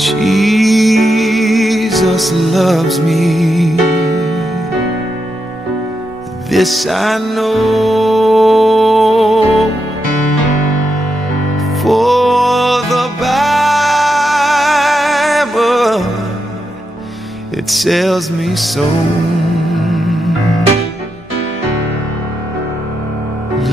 Jesus loves me. This I know. For the Bible, it tells me so.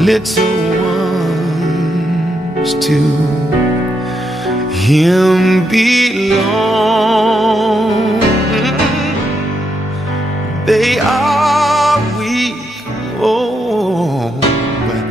Little ones to Him belong. They are weak, oh, but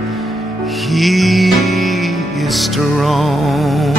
He is strong.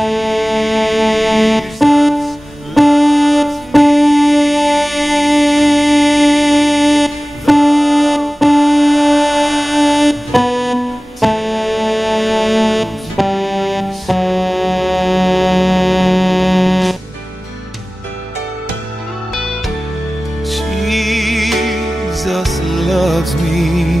Jesus loves me.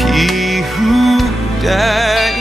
He who died,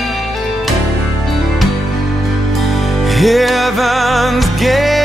heaven's gate,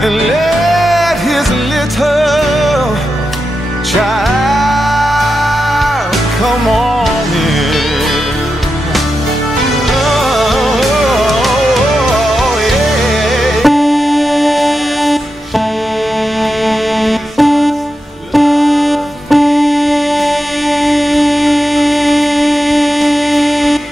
and let his little child come on.